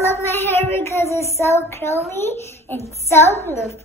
I love my hair because it's so curly and so beautiful.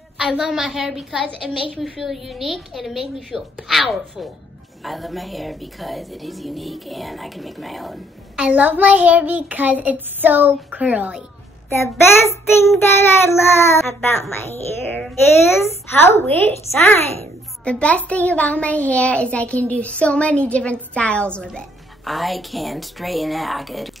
I love my hair because it makes me feel unique and it makes me feel powerful. I love my hair because it is unique and I can make my own. I love my hair because it's so curly. The best thing that I love about my hair is how it shines. The best thing about my hair is I can do so many different styles with it. I can straighten it, I could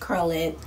curl it,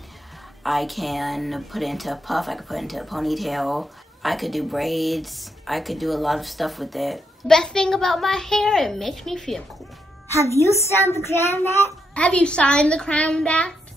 I can put it into a puff, I could put it into a ponytail, I could do braids, I could do a lot of stuff with it. Best thing about my hair, it makes me feel cool. Have you signed the Crown Act? Have you signed the Crown Act?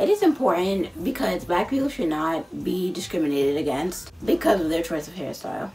It is important because black people should not be discriminated against because of their choice of hairstyle.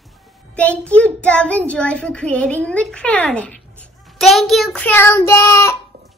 Thank you, Dove and Joy, for creating the Crown Act. Thank you, Crown Act.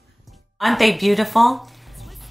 Aren't they beautiful?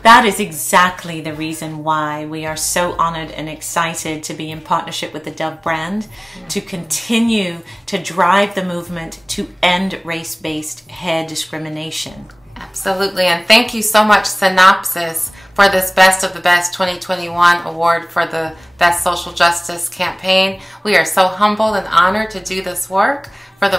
That is exactly the reason why we are so honored and excited to be in partnership with the Dove brand to continue to drive the movement to end race based hair discrimination. Absolutely. And thank you so much, Cynopsis, for this Best of the Best 2021 award for the Best Social Justice campaign. We are so humbled and honored to do this work for the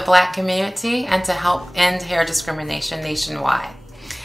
black community and to help end hair discrimination nationwide.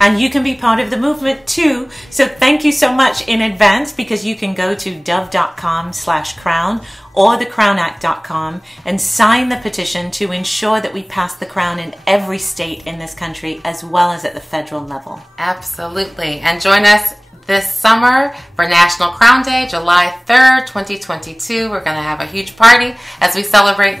And you can be part of the movement too. So thank you so much in advance because you can go to dove.com slash crown or thecrownact.com and sign the petition to ensure that we pass the crown in every state in this country as well as at the federal level. Absolutely. And join us this summer for National Crown Day, July 3rd, 2022. We're going to have a huge party as we celebrate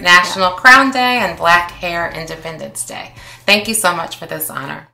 National Crown Day and Black Hair Independence Day. Thank you so much for this honor.